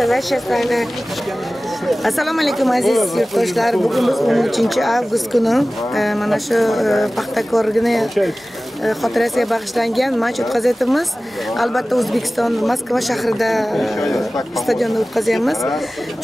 Gazashasani. Assalomu alaykum aziz yurtdoshlar. Bugun biz 13 avgust kuni e, mana shu e, paxtakorgini e, xotirasiga bag'ishlangan match o'tkazayapmiz. Albatta O'zbekiston Moskva shahrida stadionda o'tkazyapmiz.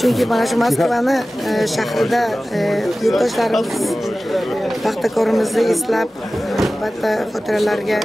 Chunki mana shu Moskvani shahrida yurtdoshlarimiz paxtakorimizni eslab albatta xotiralarga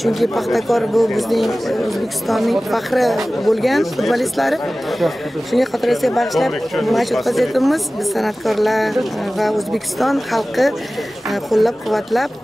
chunki paxtakor bu bizning e, o'zbekistonning faxri bo'lgan futbolistlari. Shunga xotirasiga bag'ishlab match o'tkazyapmiz biz san'atkorlar e, va o'zbekiston xalqi e, qo'llab quvvatlab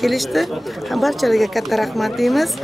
kelishdi. Barchalarga katta rahmat deymiz.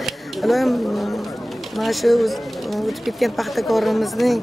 Iloyim mana shu o'tib ketgan paxtakorimizning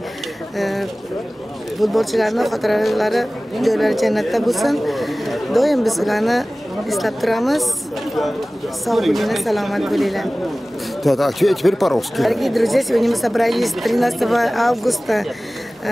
futbolchilarni xotiralari joylari jannatda bo'lsin. Doim biz ularni eslab turamiz sog' bo'linglar salomat bo'linglar Да-да, теперь по-русски. Дорогие друзья, сегодня мы собрались 13 августа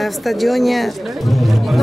в стадионе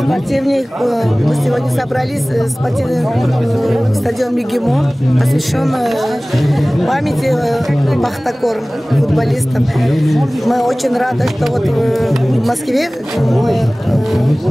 спортивный. Мы сегодня собрались в спортивный стадион Мегимо, посвященный памяти Бахтакор, футболистов. Мы очень рады, что вот в Москве мы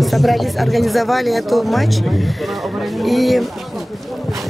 собрались, организовали эту матч. И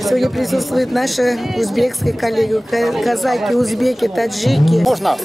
Сегодня присутствуют наши узбекские коллеги, казаки, узбеки, таджики. Можно?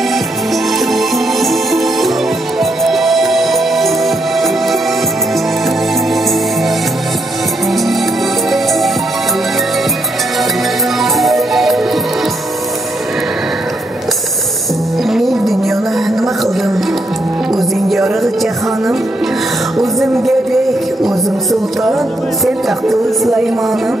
sultan sen tahtı Süleyman'ım.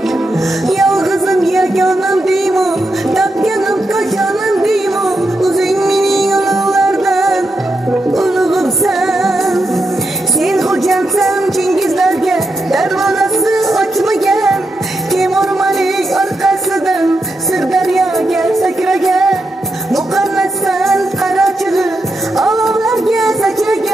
Yalgızım yerkanım beyman Tapyanım kaçanım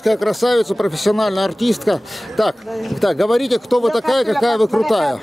узбекская красавица, профессиональная артистка. Так, так, говорите, кто вы такая, какая вы крутая.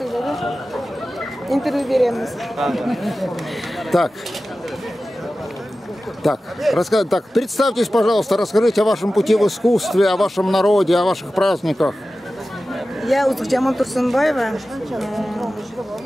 Интервью беременность. Так. Так, раска- так, представьтесь, пожалуйста, расскажите о вашем пути в искусстве, о вашем народе, о ваших праздниках. Я Узбекджамал Турсунбаева,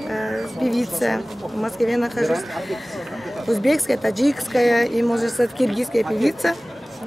э, певица. В Москве нахожусь. Узбекская, таджикская и, сказать, киргизская певица.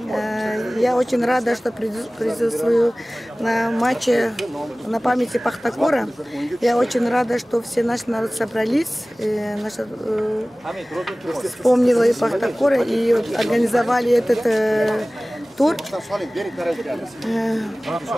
Э, Я очень рада, что присутствую на матче на памяти Пахтакора. Я очень рада, что все наш народ собрались, наша, э, вспомнила и Пахтакора, и организовали этот э, тур.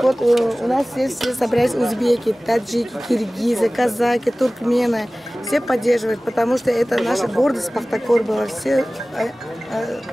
Вот у нас все, все собрались узбеки, таджики, киргизы, казаки, туркмены. Все поддерживают, потому что это наша гордость Пахтакор была. Все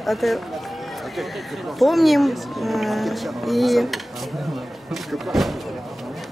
это помним э, и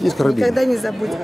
Искра Бин. никогда не забудем.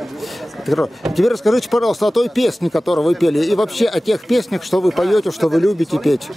Теперь расскажите, пожалуйста, о той песне, которую вы пели, и вообще о тех песнях, что вы поете, что вы любите петь.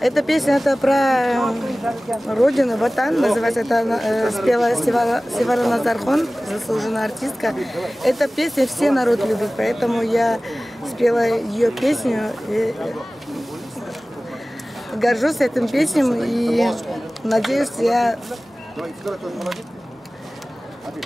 Эта песня это про э, родину, Ватан, называется, это э, спела Севара, Севара Назархон, заслуженная артистка. Эта песня все народ любит, поэтому я спела ее песню. И, горжусь этим песней и надеюсь, я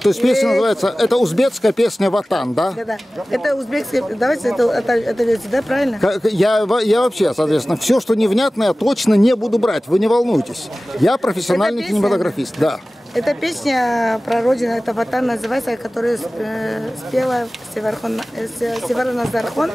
То есть песня называется, это узбекская песня «Ватан», да? да, да. Это узбекская, давайте это, это, это версия, да, правильно? Как- Я, я вообще, соответственно, все, что невнятное, точно не буду брать, вы не волнуйтесь. Я профессиональный песня? кинематографист, да. Эта песня про родину, это Ватан называется, которую спела Северхон, э, Назархон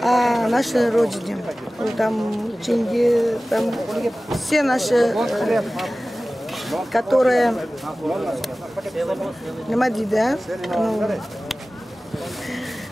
о нашей родине. Там Чинги, там все наши, которые Намади, да? Ну,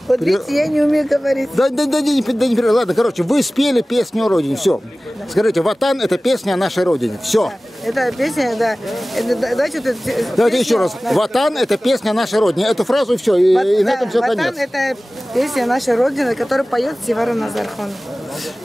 вот видите, я не умею говорить. Да, да, да, не, да, не Ладно, короче, вы спели песню о родине, все. Скажите, «Ватан» — это песня о нашей родине, все. Это песня, да. Это, да, давайте, это, Давайте песня- еще раз. да. «Ватан» — это песня о нашей родине. Эту фразу все, и, Вот, и на да, этом все Ватан конец. это песня нашей Родины, которую поет Севара Назархон.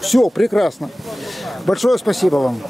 Все, прекрасно. Большое спасибо вам.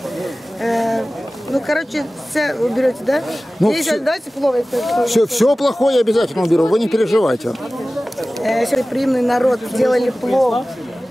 Э, ну, короче, все вы берете, да? Ну, Есть, всё- Давайте плов. Все, все плохое я обязательно уберу, вы не переживайте. Э, сегодня приемный народ сделали плов,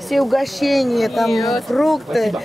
все угощения, там фрукты. Э,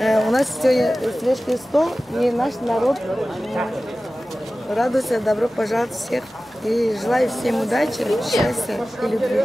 у нас сегодня свежий стол, и наш народ э, радуется, добро пожаловать всех. И желаю всем удачи, счастья и любви.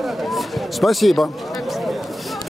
Спасибо.